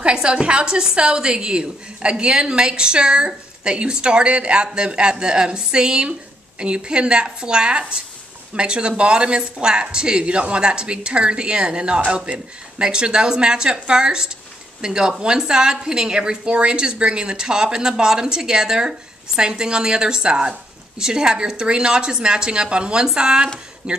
Okay, so how to sew the U. Again, make sure that you started at the at the um, seam and you pin that flat. Make sure the bottom is flat too. You don't want that to be turned in and not open. Make sure those match up first. Then go up one side, pinning every four inches, bringing the top and the bottom together. Same thing on the other side. You should have your three notches matching up on one side and your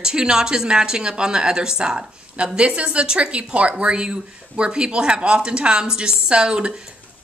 two notches matching up on the other side. Now this is the tricky part where you where people have oftentimes just sewed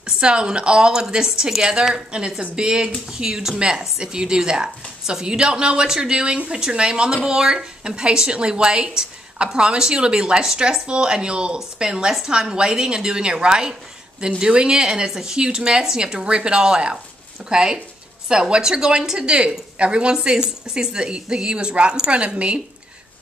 sewn all of this together and it's a big huge mess if you do that. So if you don't know what you're doing, put your name on the board and patiently wait. I promise you it'll be less stressful and you'll spend less time waiting and doing it right than doing it and it's a huge mess and you have to rip it all out. Okay? So what you're going to do, everyone sees sees the, the U is right in front of me.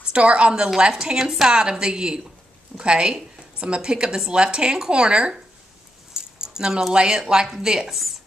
Start on the left-hand side of the U. Okay? So I'm going to pick up this left-hand corner and I'm going to lay it like this.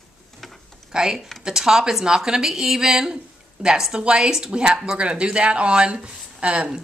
Okay? The top is not going to be even. That's the waist. We have we're going to do that on um,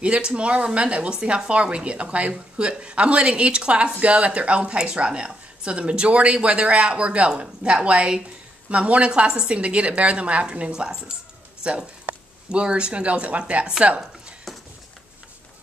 either tomorrow or Monday. We'll see how far we get. Okay? I'm letting each class go at their own pace right now. So the majority where they're at, we're going. That way, my morning classes seem to get it better than my afternoon classes. So we're just going to go with it like that. So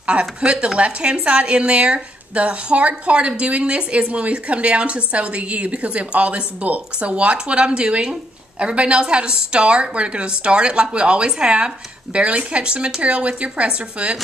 I've put the left-hand side in there. The hard part of doing this is when we come down to sew the U because we have all this bulk. So watch what I'm doing. Everybody knows how to start. We're going to start it like we always have. Barely catch the material with your presser foot.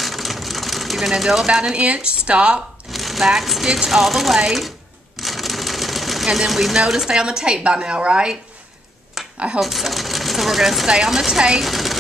You're going to go about an inch, stop, back stitch all the way. And then we know to stay on the tape by now, right? I hope so. So we're going to stay on the tape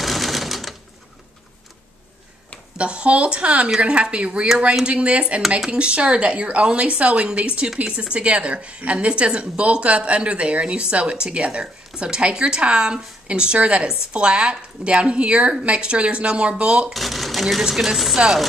the whole time you're going to have to be rearranging this and making sure that you're only sewing these two pieces together and this doesn't bulk up under there and you sew it together. So take your time, ensure that it's flat down here, make sure there's no more bulk and you're just going to sew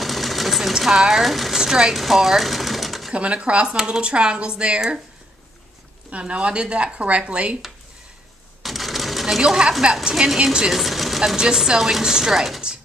this entire straight part coming across my little triangles there. I know I did that correctly. Now you'll have about 10 inches of just sewing straight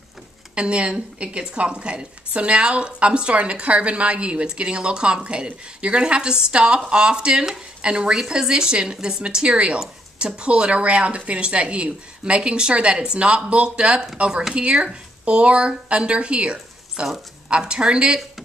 and then it gets complicated. So now I'm starting to curve in my U. It's getting a little complicated. You're going to have to stop often and reposition this material to pull it around to finish that U, making sure that it's not bulked up over here or under here. So I've turned it.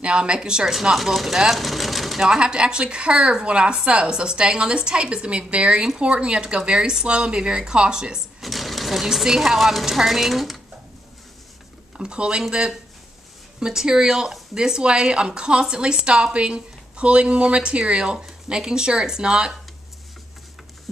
Now I'm making sure it's not bulked up. Now I have to actually curve when I sew. So staying on this tape is going to be very important. You have to go very slow and be very cautious. So you see how I'm turning I'm pulling the material this way. I'm constantly stopping, pulling more material, making sure it's not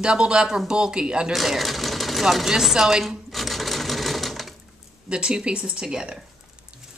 doubled up or bulky under there. So I'm just sewing the two pieces together.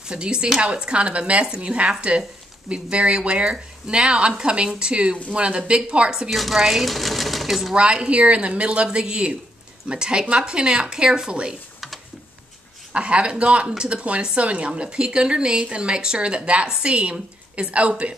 So do you see how it's kind of a mess and you have to be very aware? Now I'm coming to one of the big parts of your braid is right here in the middle of the U. I'm to take my pin out carefully I haven't gotten to the point of sewing yet. I'm going to peek underneath and make sure that that seam is open.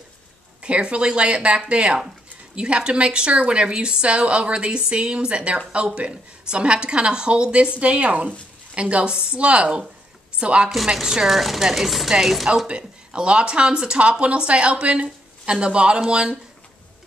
Carefully lay it back down. You have to make sure whenever you sew over these seams that they're open. So I'm going to have to kind of hold this down and go slow so I can make sure that it stays open. A lot of times the top one will stay open and the bottom one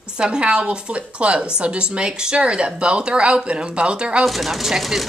somehow will flip closed. So just make sure that both are open and both are open. I've checked it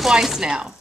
twice now.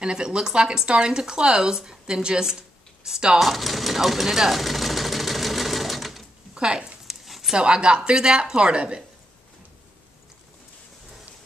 And if it looks like it's starting to close, then just stop and open it up. Okay, so I got through that part of it.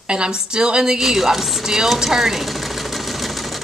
And I'm still in the U. I'm still turning.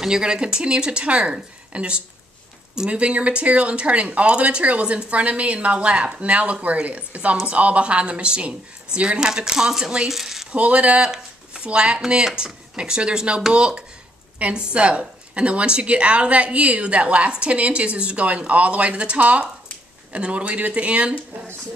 And you're going to continue to turn and just moving your material and turning. All the material was in front of me in my lap. Now look where it is. It's almost all behind the machine. So you're going to have to constantly pull it up, flatten it, make sure there's no bulk, and sew. And then once you get out of that U, that last 10 inches is going all the way to the top. And then what do we do at the end?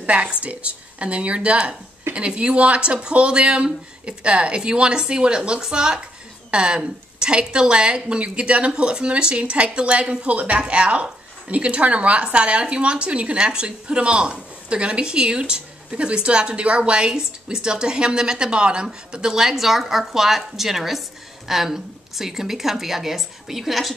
Back stitch. And then you're done. And if you want to pull them, if, uh, if you want to see what it looks like, um, take the leg, when you get done and pull it from the machine, take the leg and pull it back out. And you can turn them right side out if you want to, and you can actually put them on. They're going to be huge because we still have to do our waist. We still have to hem them at the bottom, but the legs are, are quite generous. Um, so you can be comfy, I guess. But you can actually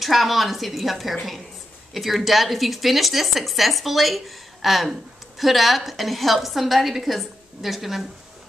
try them on and see that you have a pair of pants. If you're done, if you finish this successfully, um, put up and help somebody because there's going to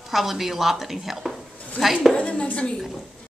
probably be a lot that need help. Okay?